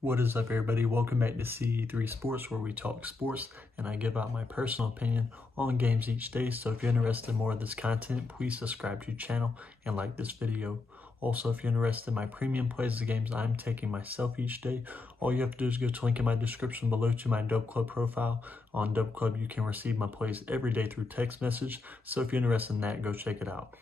What is up everybody? Welcome back to CEiii Sports where we talk sports and I give out my personal opinion on games each day. So if you're interested in more of this content, please subscribe to the channel and like this video. Also, if you're interested in my premium plays the games I'm taking myself each day, all you have to do is go to link in my description below to my Dub Club profile. On Dub Club, you can receive my plays every day through text message. So if you're interested in that, go check it out.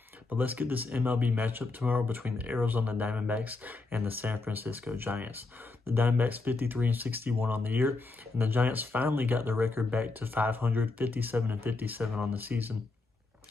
But let's get this MLB matchup tomorrow between the Arizona Diamondbacks and the San Francisco Giants. The Diamondbacks 53 and 61 on the year, and the Giants finally got their record back to 557 and 57 on the season.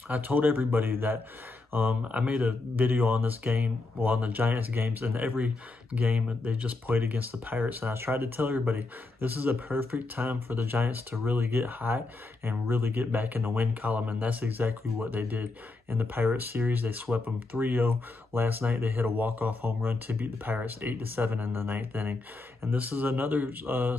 I told everybody that um, I made a video on this game, well, on the Giants games, and every game they just played against the Pirates. And I tried to tell everybody this is a perfect time for the Giants to really get hot and really get back in the win column. And that's exactly what they did in the Pirates series. They swept them 3 0. Last night they hit a walk off home run to beat the Pirates 8 7 in the ninth inning. And this is another uh,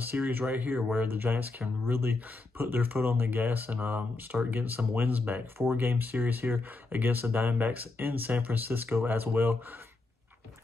series right here where the Giants can really put their foot on the gas and um, start getting some wins back. Four game series here against the Diamondbacks in San Francisco as well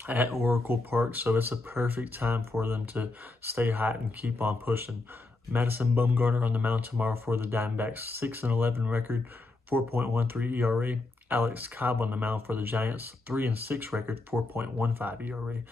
at Oracle Park. So it's a perfect time for them to stay hot and keep on pushing. Madison Bumgarner on the mound tomorrow for the Diamondbacks, 6 and 11 record, 4.13 ERA. Alex Cobb on the mound for the Giants, 3 and 6 record, 4.15 ERA.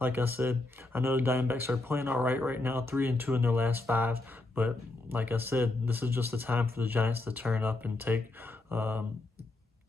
Like I said, I know the Diamondbacks are playing all right right now, 3 and 2 in their last five. But like I said, this is just the time for the Giants to turn up and take um,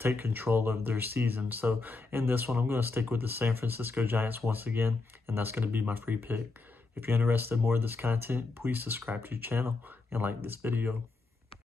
take control of their season. So in this one, I'm going to stick with the San Francisco Giants once again, and that's going to be my free pick. If you're interested in more of this content, please subscribe to the channel and like this video.